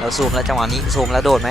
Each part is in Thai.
เราซูมแล้วจังหวะนี้ซูมแล้วโดดไหม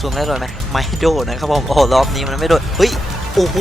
ซูมแล้วโดดไหมไม่โดดนะครับผมโอ้โหรอบนี้มันไม่โดดเฮ้ยโอ้โห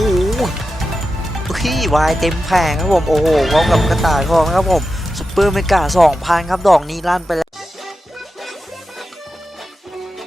พี่วายเต็มแผงครับผมโอ้โหพร้อมกับกระต่ายทองนะครับผมซุปเปอร์เมกา2,000ครับดอกนี้ลั่นไปแล้ว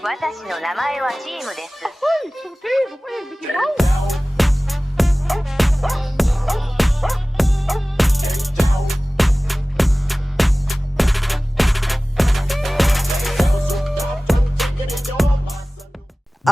私の名前はチームです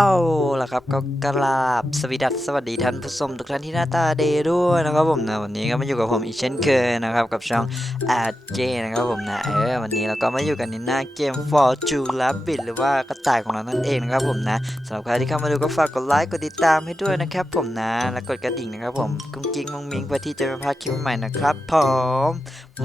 เอาล่ะครับก็กราบสวสดัสสวัสดีท่านผู้ชมทุกท่านที่หน้าตาเดย์ด้วยนะครับผมนะวันนี้ก็มาอยู่กับผมอีกเช่นเคยนะครับกับช่องอาเจนะครับผมนะเออวันนี้เราก็มาอยู่กันในหน้าเกม For j u l a b i t หรือว่ากระต่ายของเรานั่นเองนะครับผมนะสำหรับใครที่เข้ามาดูก็ฝากกดไลค์กดติดตามให้ด้วยนะครับผมนะและกดกระดิ่งนะครับผมกุ้งกิ้งมงมิงเพื่อที่จะไม่พลาดคลิปใหม่นะครับผ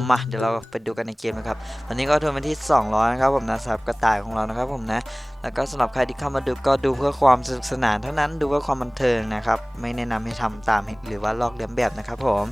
มมาเดี๋ยวเราไปดูกันในเกมนะครับวันนี้ก็ทวนมาที่200นะครับผมนะสำหรับกระต่ายของเรานะครับผมนะแล้วก็สำหรับใครที่เข้ามาดูก็ดูพื่อความสนุกสนานเท่านั้นดูเพื่อความบันเทิงนะครับ ไม่แนะนำให้ทำตามหรือว่าลอกเลียนแบบนะครับผม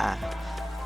อ่า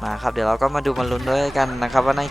มาครับเดี๋ยวเราก็มาดูมาลุ้นด้วยกันนะครับ ว่าใน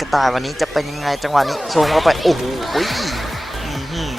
กระต่ายวันนี้จะเป็นยังไงจังหวะนี้ซูมเข้าไปโอ้โหอื้อหือ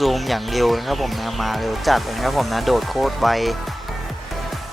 ซูมอย่างเร็วนะครับผมนะมาเร็วจัดเลยนะครับผมนะโดดโคตรไว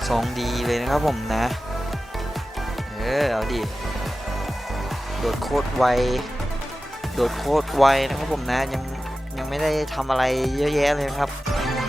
ทรงดีเลยนะครับผมนะเออเอาดิโดดโคตรไวโดดโคตรไวนะครับผมนะยัง ยังไม่ได้ทำอะไรเยอะแยะเลยครับ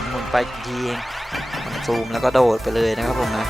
หมุนไปทีเองซูมแล้วก็โดดไปเลยนะครับผมนะ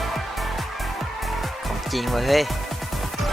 ของจริงเว้ยเฮ้ย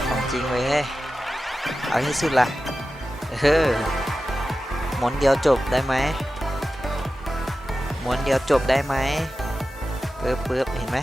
ของจริงเว้ยเฮ้ยเอาให้สุดละเออม้วนเดียวจบได้ไหมม้วนเดียวจบได้ไหมเปิ๊บเปิ๊บเห็นไหม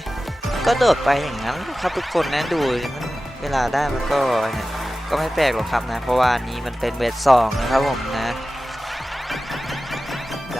ก็โดดไปอย่างนั้นครับทุกคนนะดูมันเวลาได้มันก็เนี่ยก็ไม่แปลกหรอกครับนะ เพราะว่านี้มันเป็นเวทสองนะครับผมนะ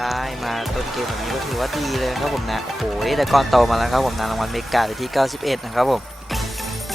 ได้มาต้นเกมแบบนี้ก็ถือว่าดีเลยครับผมนะโอ้ยแต่ก้อนโตมาแล้วครับผมนะรางวัลเมกาอยู่ที่ 91 นะครับผม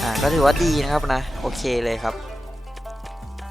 อ่าก็ถือว่าดีนะครับนะโอเคเลยครับ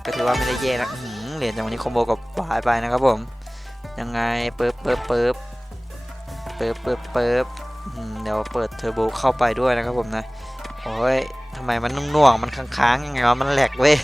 ก็ถือว่าไม่ได้แย่นะเหรียญจากวันนี้คอมโบกับบายไปนะครับผมยังไงเปิบเปิบเปิบเปิบเปิบเปิบเดี๋ยวเปิดเทอร์โบเข้าไปด้วยนะครับผมนะโอ้ยทำไมมันนุ่งน่วงมันค้างๆยังไงวะมันแหลกเว้ย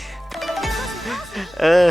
เออ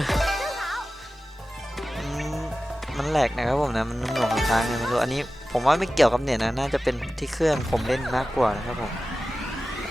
มันแหลกนะครับผมนะ มันนุ่งน่วงค้างๆไงไม่รู้อันนี้ผมว่าไม่เกี่ยวกับเน็ตนะ น่าจะเป็นที่เครื่องผมเล่นมากกว่านะครับผม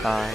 ตาย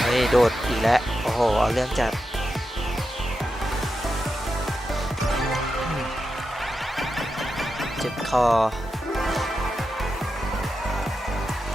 เฮ้ยโดดอีกแล้ว โอ้โห เอาเรื่องจัดเจ็บคอ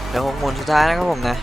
เดี๋ยวหกหมุนสุดท้ายนะครับผมนะ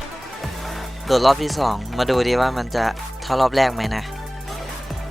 โดดรอบที่ 2 มาดูดีว่ามันจะเท่ารอบแรกไหมนะ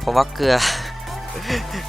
ผมว่าเกลือ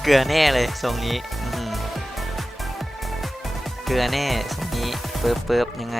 เกลือแน่เลยทรงนี้เกลือแน่ทรงนี้เปิบเปิบยังไง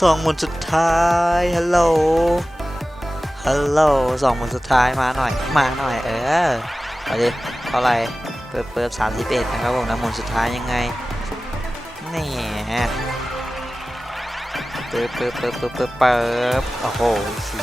สองหมุนสุดท้ายฮัลโหลฮัลโหลสองหมุนสุดท้ายมาหน่อยมาหน่อยเออเอาดิเท่าไหร่เปิบเปิบสามสิบเอ็ดนะครับผมนะหมุนสุดท้ายยังไงนี่ เปิบเปิบเปิบเปิบเปิบเปิบโอ้โห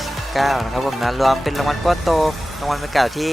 49 นะครับผมนะรวมเป็นรางวัลก้อนโตรางวัลเก่าที่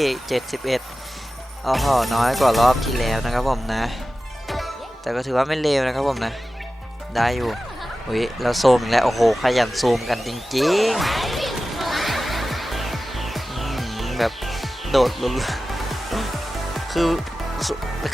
71โอ้โหน้อยกว่ารอบที่แล้วนะครับผมนะ แต่ก็ถือว่าไม่เลวนะครับผมนะ ได้อยู่อุ้ยเราซูมอีกแล้วโอ้โหขยันซูมกันจริงๆแบบโดดลุนคือ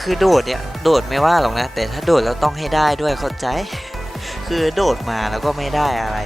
คือโดดเนี่ยโดดไม่ว่าหรอกนะ แต่ถ้าโดดแล้วต้องให้ได้ด้วยเข้าใจ คือโดดมาแล้วก็ไม่ได้อะไร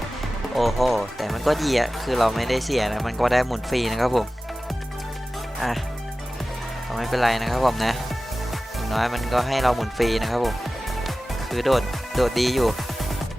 โอ้โห แต่มันก็ดีอะคือเราไม่ได้เสียนะ มันก็ได้หมุนฟรีนะครับผม อะก็ไม่เป็นไรนะครับผมนะอย่างน้อยมันก็ให้เราหมุนฟรีนะครับผม คือโดด โดดดีอยู่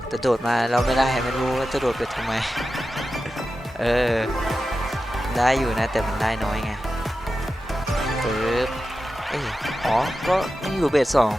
แต่โดดมาเราไม่ได้ไม่รู้ว่าจะโดดไปทำไม เออ ได้อยู่นะ แต่มันได้น้อยไงปึ๊บเอ้ยอ๋อ ก็ยังอยู่เบสสอง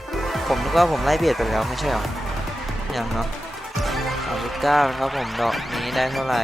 ผมนึกว่าผมไล่เบสไปแล้วไม่ใช่หรอ ยังเนาะสามสิบเก้านะครับผมดอกนี้ได้เท่าไหร่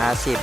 ห้าสิบ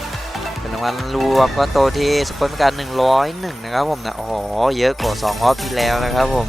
เป็นรางวัลรวมก็โตที่สปอนการหนึ่งร้อยหนึ่งนะครับผมนะอ๋อเยอะกว่าสองรอบที่แล้วนะครับผม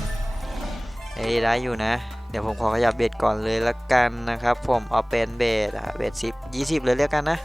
เอ้ได้อยู่นะ เดี๋ยวผมขอขยับเบสก่อนเลยละกันนะครับ ผมเอาเป็นเบสอะเบสสิบยี่สิบเลยเรียกกันนะ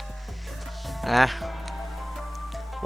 นะ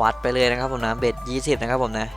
วัดไปเลยนะครับผมนะเบสยี่สิบนะครับผมนะ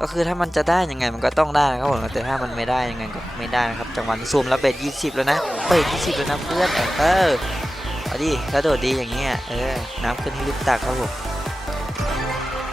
ก็คือถ้ามันจะได้ยังไงมันก็ต้องได้นะครับผมแต่ถ้ามันไม่ได้ยังไงก็ไม่ได้นะครับจังหวะซูมแล้วเบสยี่สิบแล้วนะเบสยี่สิบแล้วนะเพื่อนเออเอาดิถ้าโดดดีอย่างเงี้ยเออน้ำขึ้นที่ลิฟต์ตักครับผม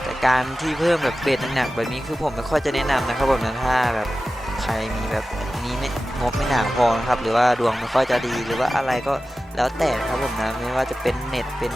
แต่การที่เพิ่มแบบเบสหนักๆแบบนี้คือผมไม่ค่อยจะแนะนำนะครับผมนะถ้าแบบใครมีแบบนี้ไม่งบไม่หนาพอนะครับหรือว่าดวงไม่ค่อยจะดีหรือว่าอะไรก็แล้วแต่นะครับผมนะไม่ว่าจะเป็นเน็ตเป็น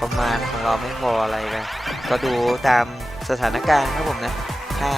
ประมาณของเราไม่พออะไรกันก็ดูตาม สถานการณ์ครับผมนะ ถ้า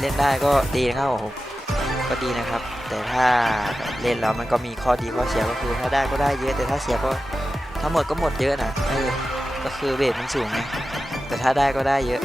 เล่นได้ก็ดีนะครับผมก็ดีนะครับ แต่ถ้าเล่นแล้วมันก็มีข้อดีข้อเสียก็คือถ้าได้ก็ได้เยอะแต่ถ้าเสียก็ถ้าหมดก็หมดเยอะนะเออก็คือเบสมันสูงไงแต่ถ้าได้ก็ได้เยอะ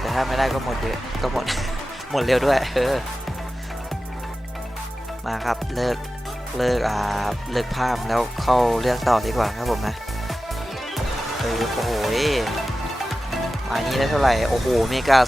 แต่ถ้าไม่ได้ก็หมดเยอะก็หมดหมดเร็วด้วยเออมาครับเลิกเลิกอ่าเลิกภาพแล้วเข้าเรื่องต่อดีกว่าครับผมนะเออโอ้โห ยมานี้ได้เท่าไหร่ โอ้โหเมกา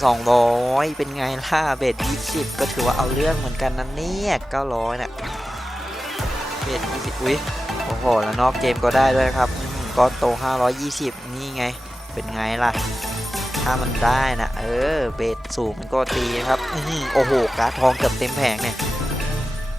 200 เป็นไงล่ะเบส20 ก็ถือว่าเอาเรื่องเหมือนกันนะเนี่ย900นะเบส20 อุ้ยโอ้โห แล้วนอกเกมก็ได้ด้วยครับก้อนโต 520 นี่ไง เป็นไงล่ะ ถ้ามันได้นะเออ เบสสูงมันก็ตีนะครับ โอ้โห การ์ดทองเกือบเต็มแผงเนี่ย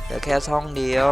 เหลือแค่ช่องเดียว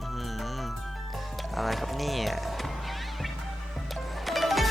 อื้อหืออะไรครับเนี่ย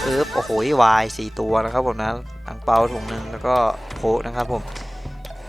ปึ๊บโอ้โหวายสี่ตัวนะครับผมนะอังเปาถุงหนึ่งแล้วก็โพะนะครับผม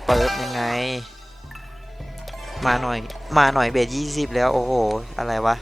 เปิบยังไง มาหน่อย มาหน่อยเบสยี่สิบแล้วโอ้โห อะไรวะ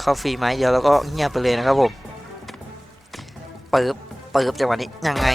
เข้าฟรีไหมเดียวแล้วก็เงียบไปเลยนะครับผม เปิบเปิบจังหวะนี้ยังไง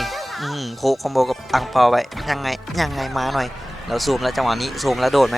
อืมโคคอมโบกับอังเปาไปยังไงยังไงมาหน่อยเราซูมแล้วจังหวะนี้ซูมแล้วโดดไหม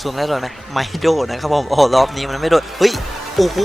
ซูมแล้วโดดไหมไม่โดดนะครับผมโอ้รอบนี้มันไม่โดดเฮ้ยโอ้โห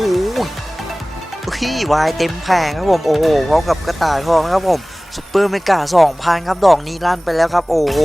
เฮ้ยวายเต็มแผงครับผมโอ้โหพร้อมกับกระต่ายทองนะครับผมซุปเปอร์เมกาสองพันครับดอกนี้ลั่นไปแล้วครับ โอ้โห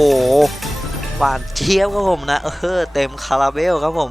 หวานเทียบครับผมนะเออเต็มคาราเบลครับผม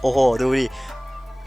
โอ้โหดูดิ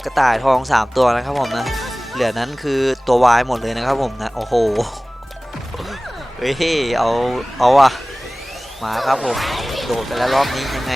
กระต่ายทอง 3 ตัวนะครับผมนะเหลือนั้นคือตัววายหมดเลยนะครับผมนะโอ้โหเฮ้ยเอาเอาอะมาครับผมโดดไปแล้วรอบนี้ยังไง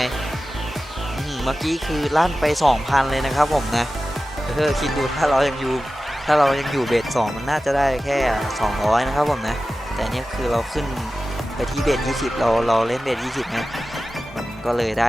เมื่อกี้คือลั่นไป 2,000 เลยนะครับผมนะ เออคิดดูถ้าเรายังอยู่ถ้าเรายังอยู่เบส2มันน่าจะได้แค่ 200 นะครับผมนะ แต่เนี้ยคือเราขึ้นไปที่เบส20 เราเราเล่นเบส20ไงมันก็เลยได้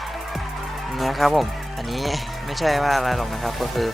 2,000 นะครับผม อันนี้ไม่ใช่ว่าอะไรหรอกนะครับก็คือ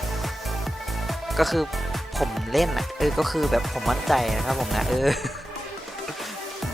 ก็คือผมเล่นนะเออก็คือแบบผมมั่นใจนะครับผมนะเออ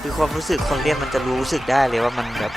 คือความรู้สึกคนเล่นมันจะรู้สึกได้เลยว่ามันแบบ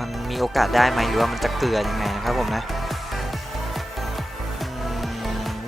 มันมีโอกาสได้ไหมหรือว่ามันจะเกลือยังไงนะครับผมนะ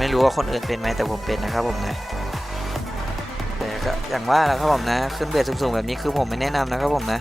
ไม่รู้ว่าคนอื่นเป็นไหมแต่ผมเป็นนะครับผมนะแต่ก็อย่างว่าแหละครับผมนะ ขึ้นเบสสูงๆแบบนี้คือผมไม่แนะนำนะครับผมนะ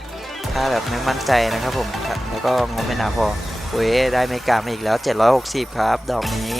ถ้าแบบไม่มั่นใจนะครับผมแล้วก็งบไม่หนาพอเว้ยได้เมกามาอีกแล้ว 760 ครับ ดอกนี้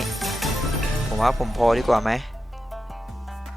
ผมว่าผมพอดีกว่าไหม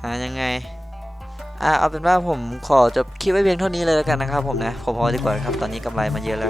หายังไง อะเอาเป็นว่าผมขอจบคลิปไว้เพียงเท่านี้เลยแล้วกันนะครับผมนะผมพอดีกว่าครับตอนนี้กำไรมาเยอะแล้ว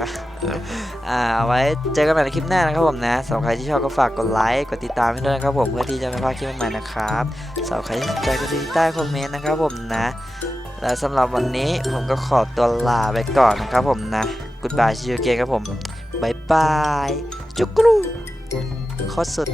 อ่าเอาไว้เจอกันใหม่ในคลิปหน้านะครับผมนะสำหรับใครที่ชอบก็ฝากกดไลค์กดติดตามให้ด้วยนะครับผมเพื่อที่จะไม่พลาดคลิปใหม่ๆนะครับสำหรับใครที่สนใจก็ดูที่ใต้คอมเมนต์นะครับผมนะ และสำหรับวันนี้ผมก็ขอตัวลาไปก่อนนะครับผมนะ Goodbye see you again ครับผมบายบายจุกรูโคตรสุด